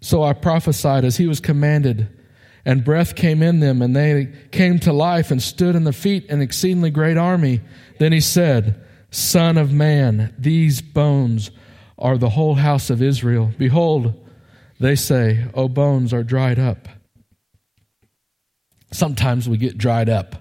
So I prophesied as he was commanded, and breath came in them, and they came to life and stood in the feet an exceedingly great army. Then he said, Son of man, these bones are the whole house of Israel. Behold, they say, O bones are dried up. Sometimes we get dried up.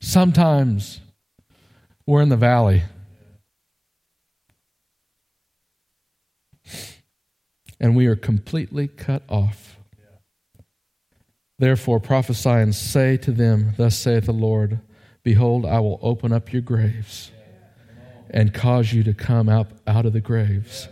Sometimes we're in the valley. And we are completely cut off. Therefore prophesy and say to them, Thus saith the Lord, Behold, I will open up your graves and cause you to come out, out of the graves.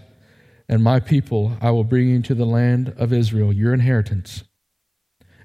And my people I will bring into the land of Israel, your inheritance.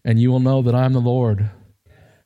And you will know that I am the Lord.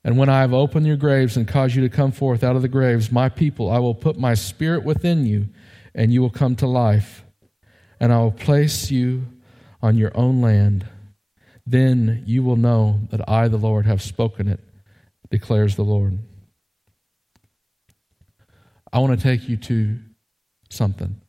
And when I have opened your graves and caused you to come forth out of the graves, my people, I will put my spirit within you, and you will come to life. And I will place you on your own land. Then you will know that I, the Lord, have spoken it, declares the Lord. I want to take you to something.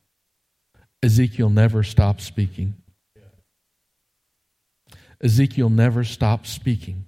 Ezekiel never stopped speaking. Ezekiel never stopped speaking.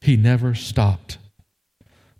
He never stopped.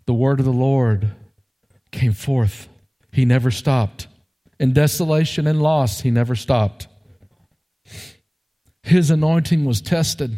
The word of the Lord came forth. He never stopped. In desolation and loss, he never stopped. His anointing was tested.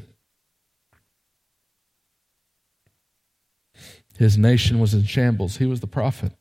His nation was in shambles. He was the prophet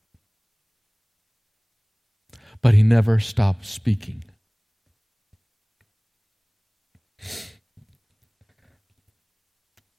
but he never stopped speaking.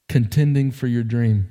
Contending for your dream.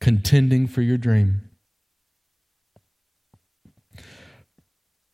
Contending for your dream.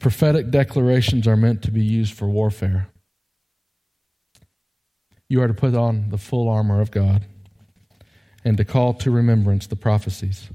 Prophetic declarations are meant to be used for warfare. You are to put on the full armor of God and to call to remembrance the prophecies.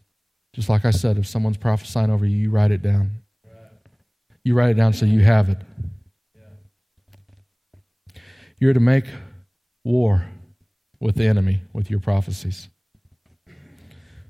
Just like I said, if someone's prophesying over you, you write it down. You write it down so you have it. You're to make war with the enemy with your prophecies.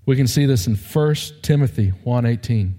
We can see this in 1 Timothy 1:18.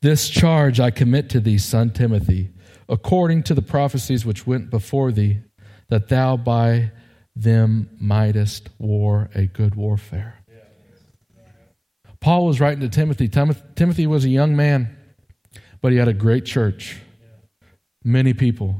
This charge I commit to thee, son Timothy, according to the prophecies which went before thee, that thou by them mightest war a good warfare. Paul was writing to Timothy. Timothy was a young man, but he had a great church, many people.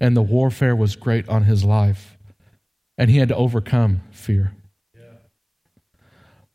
And the warfare was great on his life. And he had to overcome fear.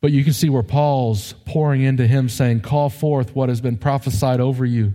But you can see where Paul's pouring into him, saying, Call forth what has been prophesied over you.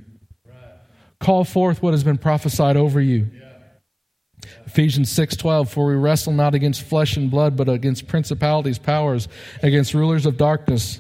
Call forth what has been prophesied over you. Ephesians 6:12 For we wrestle not against flesh and blood but against principalities, powers, against rulers of darkness,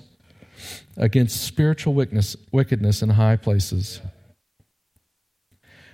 against spiritual wickedness, wickedness in high places.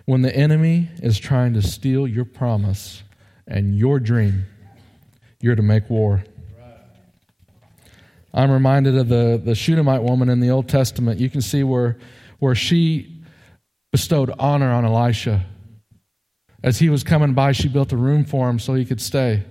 When the enemy is trying to steal your promise and your dream, you're to make war. I'm reminded of the, the Shunammite woman in the Old Testament. You can see where, where she bestowed honor on Elisha as he was coming by, she built a room for him so he could stay.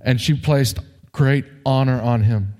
And she placed great honor on him.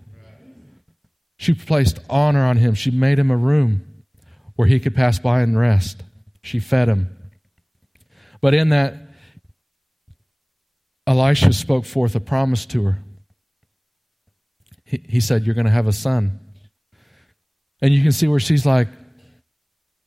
She placed honor on him. She made him a room where he could pass by and rest. She fed him. But in that, Elisha spoke forth a promise to her. He, he said, You're going to have a son. And you can see where she's like,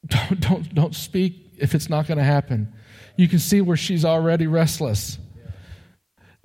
Don't, don't, don't speak if it's not going to happen you can see where she's already restless.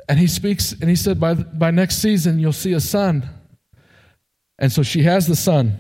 And he speaks, and he said, by, by next season, you'll see a son. And so she has the son.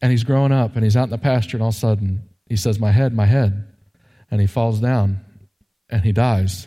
And he's growing up, and he's out in the pasture, and all of a sudden, he says, My head, my head. And he falls down, and he dies.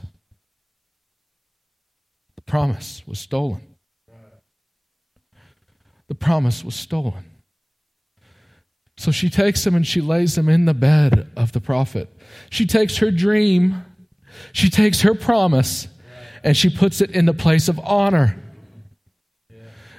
The promise was stolen. The promise was stolen. So she takes him and she lays him in the bed of the prophet. She takes her dream, she takes her promise, and she puts it in the place of honor.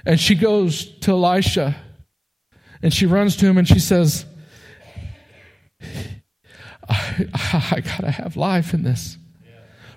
And she goes to Elisha and she runs to him and she says, I, I got to have life in this.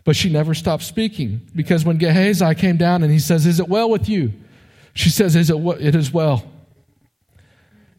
But she never stopped speaking because when Gehazi came down and he says, Is it well with you? She says, Is it, it is well.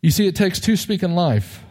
You see, it takes two speaking life.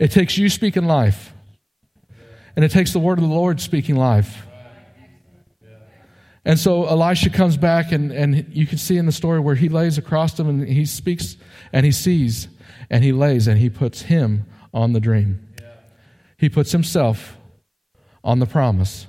It takes you speaking life. And it takes the word of the Lord speaking life. And so Elisha comes back, and, and you can see in the story where he lays across him and he speaks and he sees and he lays and he puts him on the dream. He puts himself on the promise.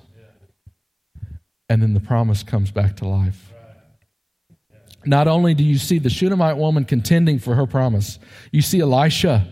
And then the promise comes back to life. Not only do you see the Shunammite woman contending for her promise, you see Elisha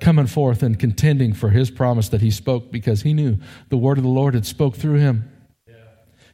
coming forth and contending for his promise that he spoke because he knew the word of the Lord had spoke through him.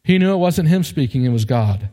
He knew it wasn't him speaking, it was God.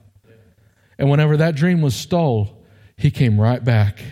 And whenever that dream was stole, he came right back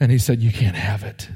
and he said, You can't have it.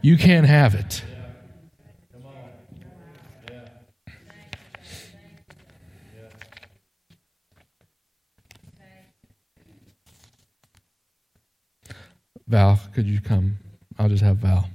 You can't have it. Val, could you come? I'll just have Val.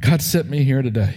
God sent me here today.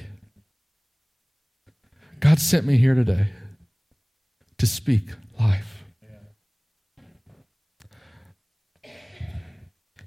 God sent me here today to speak life.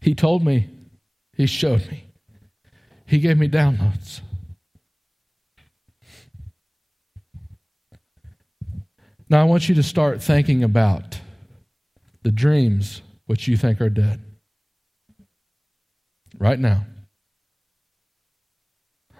He told me, He showed me, He gave me downloads. Now, I want you to start thinking about the dreams which you think are dead. Right now.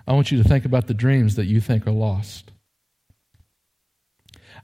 I want you to think about the dreams that you think are lost.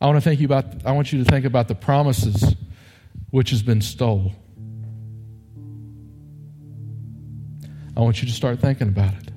I want to think about I want you to think about the promises which has been stole. I want you to start thinking about it.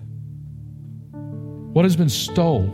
What has been stole?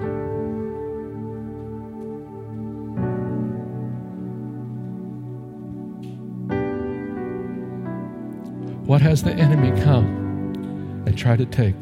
What has the enemy come and tried to take?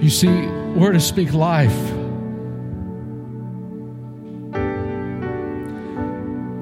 You see, we're to speak life.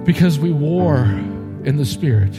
Because we war in the Spirit.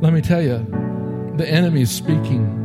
Let me tell you, the enemy is speaking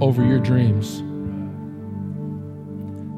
over your dreams.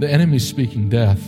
The enemy's speaking death.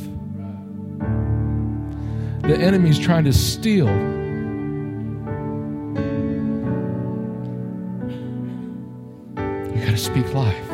The enemy's trying to steal. You got to speak life.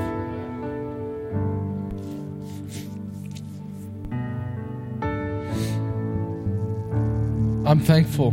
I'm thankful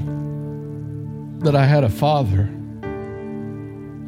that I had a father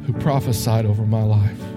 who prophesied over my life.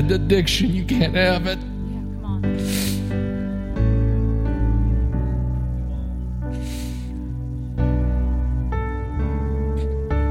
Said, addiction, you can't have it.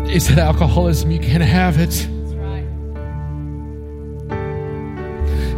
He said, alcoholism, you can't have it.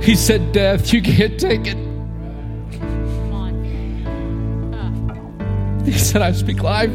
He said, death, you can't take it. He said, I speak life.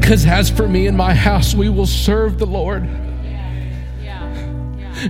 Because as for me and my house, we will serve the Lord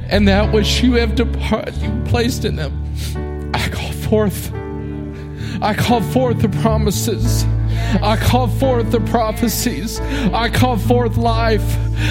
and that which you have departed, you placed in them. I call forth. I call forth the promises. I call forth the prophecies. I call forth life.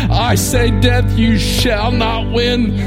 I say, Death, you shall not win.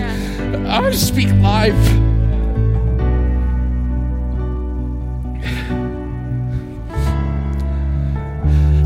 I speak life.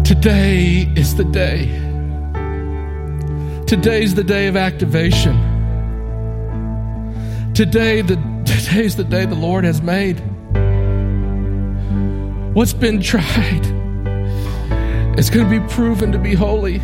Today is the day. Today's the day of activation. Today, the today's the day the Lord has made. What's been tried? is going to be proven to be holy.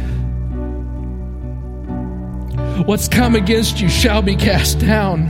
What's come against you shall be cast down.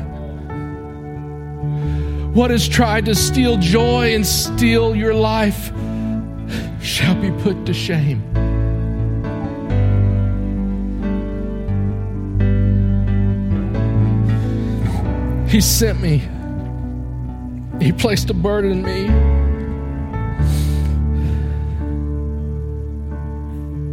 What has tried to steal joy and steal your life shall be put to shame. He sent me. He placed a burden in me.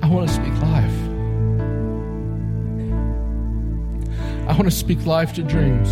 I want to speak life. I want to speak life to dreams.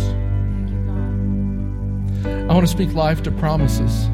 I want to speak life to promises.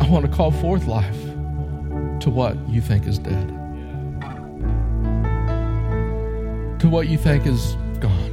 I want to call forth life to what you think is dead, to what you think is gone.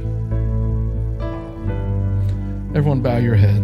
Everyone, bow your head.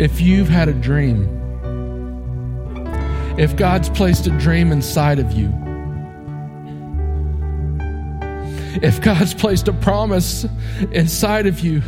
If you've had a dream, if God's placed a dream inside of you, if God's placed a promise inside of you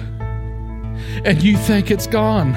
and you think it's gone,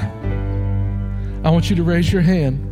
I want you to raise your hand.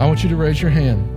I want you to raise your hand.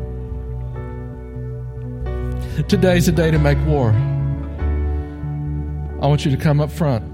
Today's a day to make war. I want you to come up front.